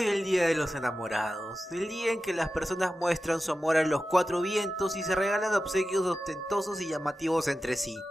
Ay, el día de los enamorados. El día en que las personas muestran su amor a los cuatro vientos y se regalan obsequios ostentosos y llamativos entre sí.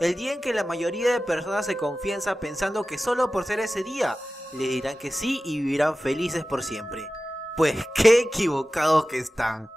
El día en que la mayoría de personas se confianza pensando que solo por ser ese día le dirán que sí y vivirán felices por siempre. Pues qué equivocados que están.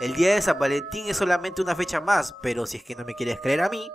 El día de San Valentín es solamente una fecha más, pero si es que no me quieres creer a mí,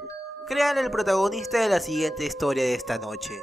crean el protagonista de la siguiente historia de esta noche.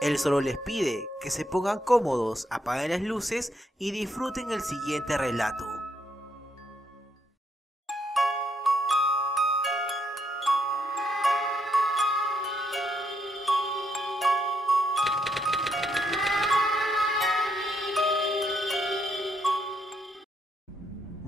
Él solo les pide que se pongan cómodos, apaguen las luces y disfruten el siguiente relato.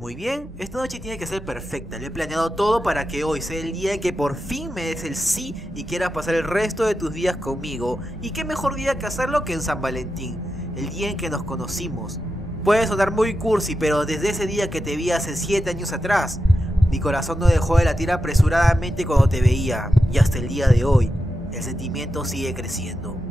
Muy bien, esta noche tiene que ser perfecta. Le he planeado todo para que hoy sea el día en que por fin me des el sí y quieras pasar el resto de tus días conmigo. Y qué mejor día que hacerlo que en San Valentín, el día en que nos conocimos. Puede sonar muy cursi, pero desde ese día que te vi hace 7 años atrás, mi corazón no dejó de latir apresuradamente cuando te veía. Y hasta el día de hoy, el sentimiento sigue creciendo.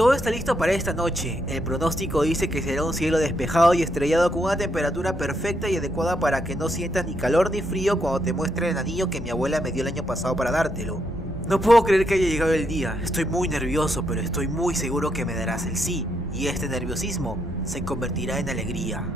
Todo está listo para esta noche. El pronóstico dice que será un cielo despejado y estrellado con una temperatura perfecta y adecuada para que no sientas ni calor ni frío cuando te muestre el anillo que mi abuela me dio el año pasado para dártelo. No puedo creer que haya llegado el día. Estoy muy nervioso, pero estoy muy seguro que me darás el sí. Y este nerviosismo se convertirá en alegría.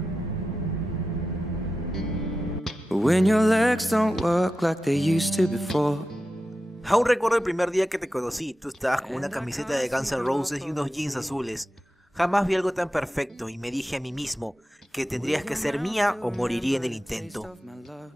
Aún recuerdo el primer día que te conocí. Tú estabas con una camiseta de Guns N' Roses y unos jeans azules. Jamás vi algo tan perfecto y me dije a mí mismo que tendrías que ser mía o moriría en el intento.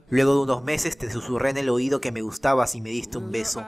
Luego de unos meses te susurré en el oído que me gustabas y me diste un beso.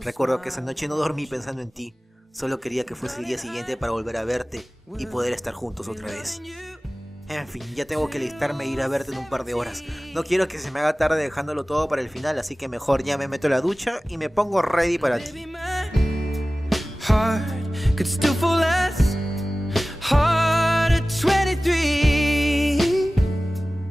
Recuerdo que esa noche no dormí pensando en ti. Solo quería que fuese el día siguiente para volver a verte y poder estar juntos otra vez. En fin, ya tengo que listarme e ir a verte en un par de horas. No quiero que se me haga tarde dejándolo todo para el final, así que mejor ya me meto a la ducha y me pongo ready para ti.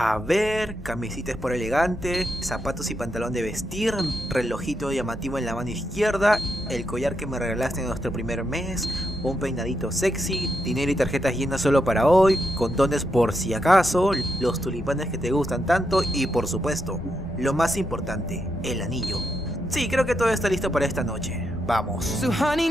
A ver, camisita por elegante, zapatos y pantalón de vestir, relojito llamativo en la mano izquierda, el collar que me regalaste en nuestro primer mes, un peinadito sexy, dinero y tarjetas llenas solo para hoy, condones por si acaso, los tulipanes que te gustan tanto y por supuesto, lo más importante, el anillo. Sí, creo que todo está listo para esta noche. Vamos. So honey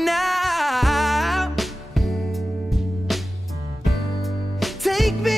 now Take me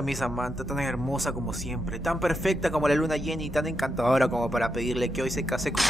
Esta mi tan hermosa como siempre, tan perfecta como la luna llena y tan encantadora como para pedirle que hoy se case con...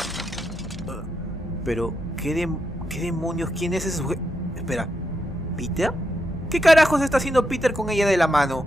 Ah, Pero, ¿qué, ¿qué demonios? ¿Quién es ese sujeto? Espera, ¿Peter? ¿Qué carajos está haciendo Peter con ella de la mano?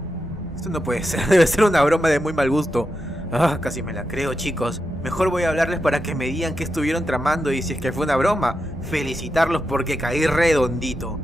Esto no puede ser, debe ser una broma de muy mal gusto. Ah, casi me la creo, chicos. Mejor voy a hablarles para que me digan qué estuvieron tramando y si es que fue una broma, felicitarlos porque caí redondito.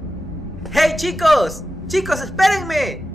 ¡Hey, chicos! ¡Chicos, espérenme!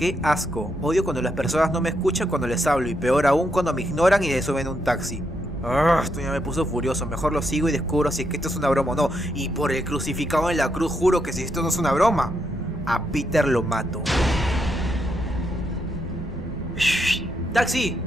Qué asco. Odio cuando las personas no me escuchan cuando les hablo y peor aún cuando me ignoran y le suben un taxi. Ah, esto ya me puso furioso. Mejor lo sigo y descubro si es que esto es una broma o no. Y por el crucificado en la cruz juro que si esto no es una broma, a Peter lo mato. ¡Taxi!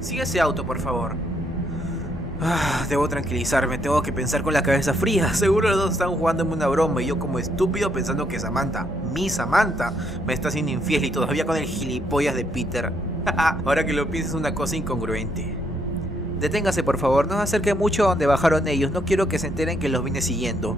Sigue ese auto, por favor. Ah, debo tranquilizarme, tengo que pensar con la cabeza fría. Seguro los dos están jugándome una broma y yo como estúpido pensando que Samantha, mi Samantha, me está haciendo infiel y todavía con el gilipollas de Peter. Ahora que lo pienso es una cosa incongruente. Deténgase por favor, no se acerque mucho a donde bajaron ellos, no quiero que se enteren que los vine siguiendo.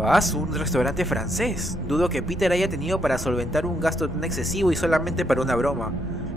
Ah, es un restaurante francés. Dudo que Peter haya tenido para solventar un gasto tan excesivo y solamente para una broma.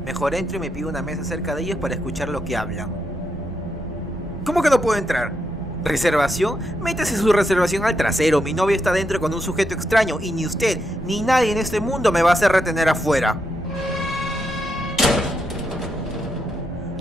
Mejor entro y me pido una mesa cerca de ellos para escuchar lo que hablan. ¿Cómo que no puedo entrar? ¿Reservación? Métese su reservación al trasero. Mi novia está dentro con un sujeto extraño y ni usted ni nadie en este mundo me va a hacer retener afuera.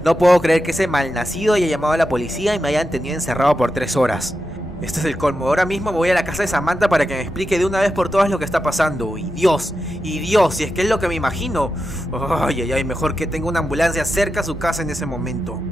No puedo creer que ese malnacido haya llamado a la policía y me hayan tenido encerrado por tres horas. Este es el colmo. Ahora mismo voy a la casa de Samantha para que me explique de una vez por todas lo que está pasando. Y Dios, y Dios, si es que es lo que me imagino. Ay, ay, ay, mejor que tenga una ambulancia cerca a su casa en ese momento.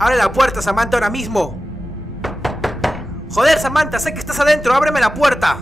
¡Abre la puerta, Samantha, ahora mismo! ¡Joder, Samantha! ¡Sé que estás adentro! ¡Ábreme la puerta!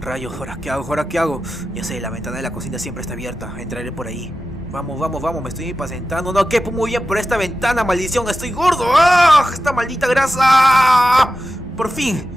Rayos, ¿ahora qué hago? ¿Ahora qué hago? Ya sé, la ventana de la cocina siempre está abierta. Entraré por ahí. Vamos, vamos, vamos, me estoy impacientando. No quepo muy bien por esta ventana, maldición. Estoy gordo. ¡Ah! ¡Esta maldita grasa! Por fin.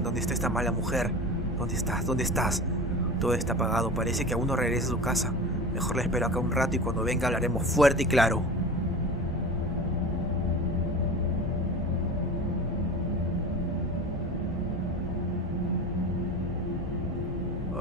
¿Dónde está esta mala mujer? ¿Dónde estás? ¿Dónde estás? Todo está apagado. Parece que aún no regresa a su casa. Mejor le espero acá un rato y cuando venga hablaremos fuerte y claro.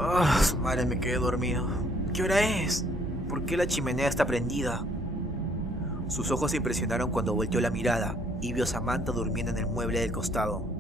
Ah, su madre, me quedé dormido. ¿Qué hora es? ¿Por qué la chimenea está prendida? Sus ojos se impresionaron cuando volteó la mirada y vio a Samantha durmiendo en el mueble del costado.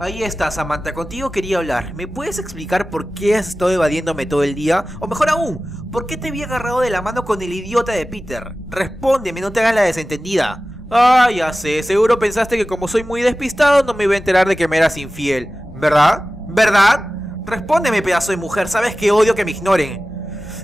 Ahí está, Samantha, contigo quería hablar. ¿Me puedes explicar por qué has estado evadiéndome todo el día? O mejor aún, ¿por qué te había agarrado de la mano con el idiota de Peter? Respóndeme, no te hagas la desentendida. Ah, ya sé, seguro pensaste que como soy muy despistado no me iba a enterar de que me eras infiel. ¿Verdad? ¿Verdad? Respóndeme, pedazo de mujer, sabes que odio que me ignoren.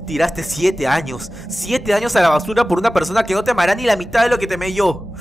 Tiraste siete años, siete años a la basura por una persona que no te amará ni la mitad de lo que temé yo.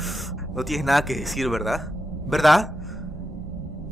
No tienes nada que decir, ¿verdad? ¿Verdad?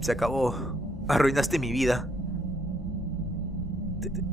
Se acabó. Arruinaste mi vida.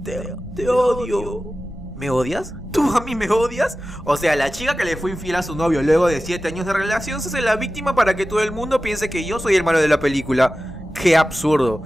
Te, odio. ¿Me odias? ¿Tú a mí me odias? O sea, la chica que le fue infiel a su novio luego de 7 años de relación se hace la víctima para que todo el mundo piense que yo soy el malo de la película. ¡Qué absurdo!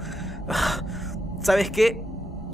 ¿Sabes qué?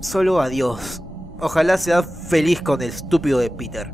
Solo adiós. Ojalá sea feliz con el estúpido de Peter.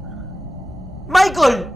¡Michael!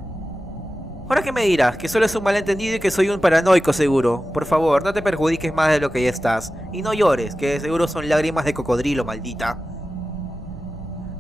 Ahora que me dirás, que solo es un malentendido y que soy un paranoico seguro. Por favor, no te perjudiques más de lo que ya estás. Y no llores, que seguro son lágrimas de cocodrilo, maldita.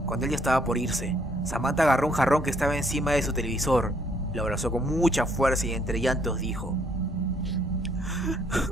Cuando él ya estaba por irse, Samantha agarró un jarrón que estaba encima de su televisor. Lo abrazó con mucha fuerza y entre llantos dijo: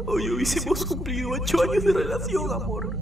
Hoy hubiésemos cumplido ocho años de relación, amor.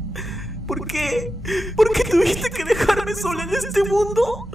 ¿Por qué? ¿Por qué tuviste que dejarme sola en este mundo?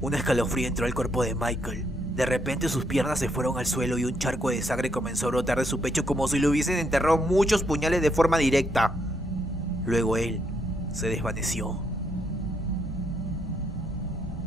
Un escalofrío entró al cuerpo de Michael. De repente sus piernas se fueron al suelo y un charco de sangre comenzó a brotar de su pecho como si le hubiesen enterrado muchos puñales de forma directa. Luego él se desvaneció.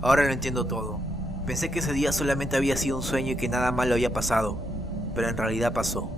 Ahora lo entiendo todo. Pensé que ese día solamente había sido un sueño y que nada malo había pasado, pero en realidad pasó.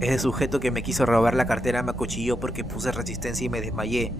Ese sujeto que me quiso robar la cartera me acuchilló porque puse resistencia y me desmayé,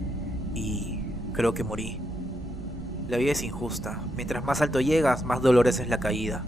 y creo que morí. La vida es injusta. Mientras más alto llegas, más dolorosa es la caída.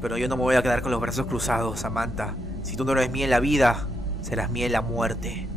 Pero yo no me voy a quedar con los brazos cruzados, Samantha. Si tú no eres mía en la vida, serás mía en la muerte.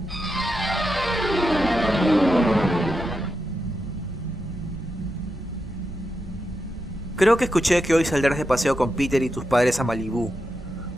Creo que escuché que hoy saldrás de paseo con Peter y tus padres a Malibú.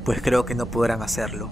Pues creo que no podrán hacerlo.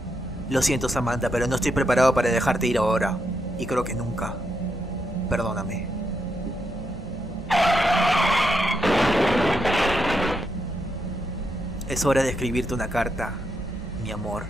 Lo siento, Samantha, pero no estoy preparado para dejarte ir ahora. Y creo que nunca. Perdóname. Es hora de escribirte una carta, mi amor.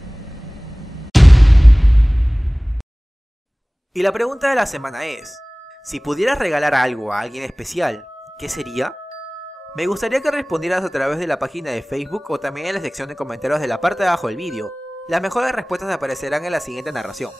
Y la pregunta de la semana es, si pudieras regalar algo a alguien especial, ¿qué sería? Me gustaría que respondieras a través de la página de Facebook o también en la sección de comentarios de la parte de abajo del vídeo. Las mejores respuestas aparecerán en la siguiente narración.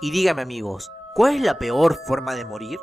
Y dígame amigos, ¿cuál es la peor forma de morir?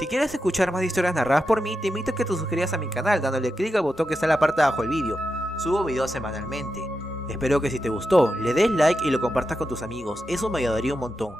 Si quieres escuchar más historias narradas por mí, te invito a que te suscribas a mi canal dándole clic al botón que está en la parte de abajo del vídeo. Subo videos semanalmente. Espero que si te gustó, le des like y lo compartas con tus amigos, eso me ayudaría un montón.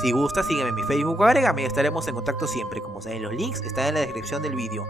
Si gusta, sígueme en mi Facebook o agrégame y estaremos en contacto siempre, como saben los links están en la descripción del vídeo.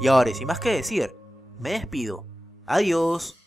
Y ahora, sin más que decir, me despido. Adiós.